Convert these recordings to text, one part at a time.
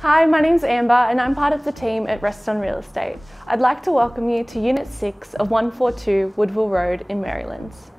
Hi, my name's Amber and I'm part of the team at Reston Real Estate. I'd like to welcome you to Unit 6 of 142 Woodville Road in Merrylands.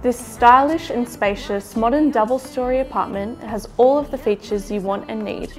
This stylish and spacious modern double-storey apartment has all of the features you want and need.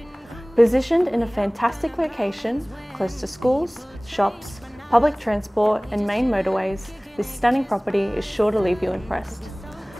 Positioned in a fantastic location, close to schools, shops, public transport and main motorways, this stunning property is sure to leave you impressed.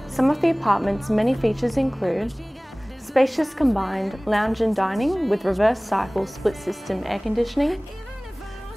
Some of the apartment's many features include spacious combined lounge and dining with reverse cycle split system air conditioning,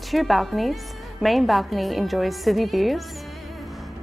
two balconies, main balcony enjoys city views,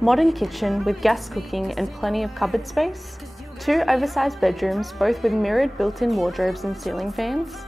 modern kitchen with gas cooking and plenty of cupboard space, two oversized bedrooms both with mirrored built-in wardrobes and ceiling fans,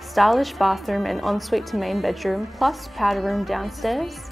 stylish bathroom and ensuite to main bedroom plus powder room downstairs,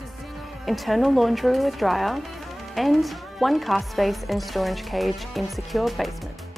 internal laundry with dryer, and one car space and storage cage in secure basement.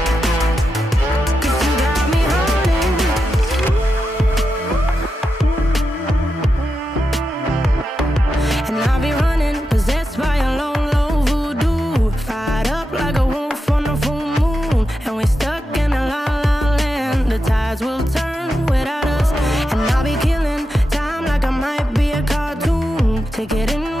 to get in